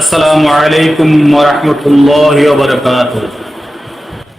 আসসালামু আলাইকুম ওরহমতুল্লাহ বারকাত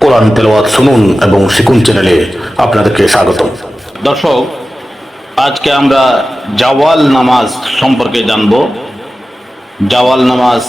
কোরআন তেলাওয়াত শুনুন এবং শিকুন চ্যানেলে আপনাদেরকে স্বাগতম। দর্শক আজকে আমরা জাওয়াল নামাজ সম্পর্কে জানব। জাওয়াল নামাজ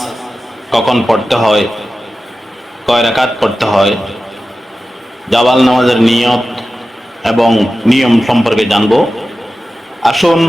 কখন পড়তে হয় কয় রাকাত পড়তে হয় জাওয়াল নামাজের নিয়ত এবং নিয়ম সম্পর্কে জানব। আসুন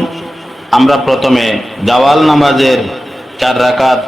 আমরা প্রথমে জাওয়াল নামাজের চার রাকাত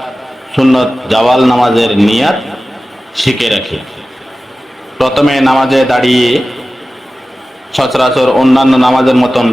সুন্নত জাওয়াল নামাজের নিয়াত শিখে রাখি প্রথমে নামাজে দাঁড়িয়ে সচরাচর অন্যান্য নামাজের মতন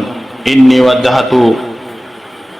ইন্নি ওয়াজ্জাহাতু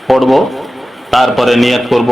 পড়ব তারপরে নিয়ত করব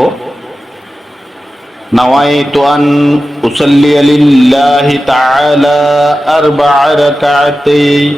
نويت أن أصلي لله تعالى أربع ركعتي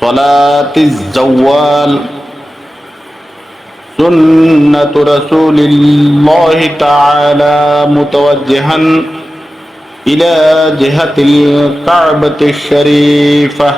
صلاة الزوال سنة رسول الله تعالى متوجها إلى جهة الكعبة الشريفة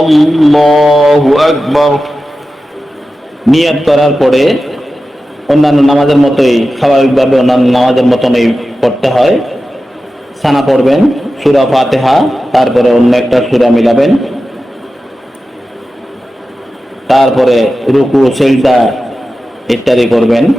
আল্লাহু আকবার নিয়ত করার পরে অন্যান্য নামাজের মতোই স্বাভাবিকভাবে অন্যান্য নামাজের মতনই পড়তে হয় সানা পড়বেন সুরা ফাতেহা তারপরে অন্য একটা সুরা মিলাবেন তারপরে রুকু সেলটা ইত্যাদি করবেন।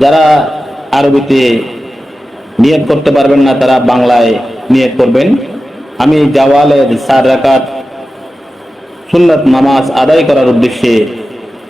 যারা আরবিতে নিয়ত করতে পারবেন না, তারা বাংলায় নিয়ত করবেন। আমি জাওয়ালের চার রাকাত সুন্নত নামাজ আদায় করার উদ্দেশ্যে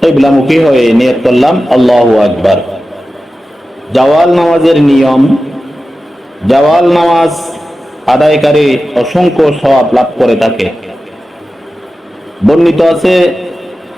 কিবলামুখী হয়ে নিয়ত করলাম। আল্লাহু আকবার। জাওয়াল নামাজের নিয়ম, জাওয়াল নামাজ আদায়কারী অসংখ্য সওয়াব লাভ করে থাকে। বর্ণিত আছে,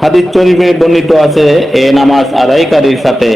হাদিস শরীফে বর্ণিত আছে, এ নামাজ আদায়কারীর সাথে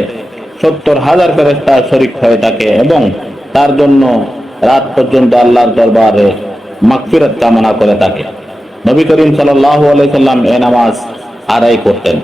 সত্তর হাজার ফেরেস্তা শরিক হয়ে থাকে এবং তার জন্য রাত পর্যন্ত আল্লাহর দরবারে মাগফিরাত কামনা করে থাকে। নবী করিম সাল্লাল্লাহু আলাইহি সাল্লাম এ নামাজ আদায় করতেন।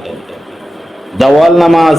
জাওয়াল নামাজ,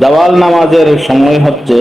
জাওয়াল নামাজের সময় হচ্ছে,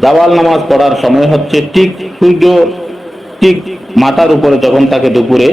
জাওয়াল নামাজ পড়ার সময় হচ্ছে ঠিক সূর্য ঠিক মাথার উপরে যখন থাকে দুপুরে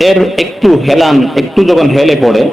এর একটু হেলান, একটু যখন হেলে পড়ে,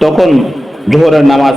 তখন জোহরের নামাজ,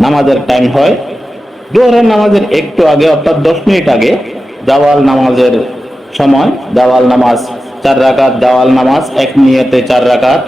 নামাজের টাইম হয়। জোহরের নামাজের একটু আগে, অর্থাৎ দশ মিনিট আগে, জাওয়াল নামাজের সময়, জাওয়াল নামাজ চার রাকাত, জাওয়াল নামাজ এক নিয়তে চার রাকাত,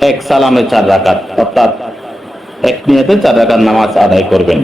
এক সালামে চার রাকাত, অর্থাৎ এক নিয়তে চার রাকাত নামাজ আদায় করবেন।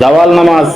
জাওয়াল নামাজ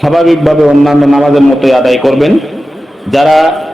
স্বাভাবিকভাবে অন্যান্য নামাজের মতোই আদায় করবেন। যারা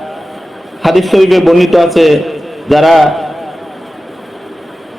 হাদিস শরীফে বর্ণিত আছে, যারা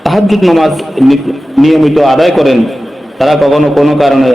তাহাজ্জুদ নামাজ নিয়মিত আদায় করেন, তারা কখনো কোনো কারণে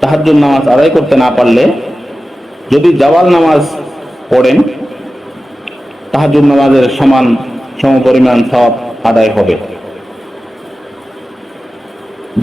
তাহাজ্জুদ নামাজ আদায় করতে না পারলে যদি জাওয়াল নামাজ পড়েন, তাহাজ্জুদ নামাজের সমান সমপরিমাণ সব আদায় হবে।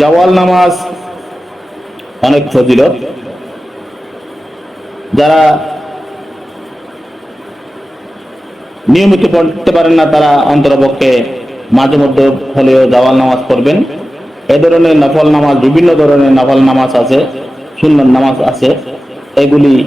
জাওয়াল নামাজ অনেক ফজিলত। যারা নিয়মিত পড়তে পারেন না তারা অন্তরপক্ষে। মাঝে মধ্যে হলেও জাওয়াল নামাজ পড়বেন। এ ধরনের নফল নামাজ, বিভিন্ন ধরনের নফল নামাজ আছে, সুন্নত নামাজ আছে। এগুলি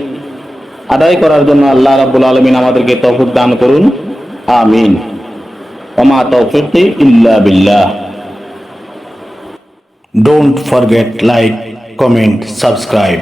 আদায় করার জন্য আল্লাহ রাব্বুল আলমিন আমাদেরকে তৌফিক দান করুন। আমিন। ওমা তৌফিক ইল্লা বিল্লাহ। Don't forget like comment subscribe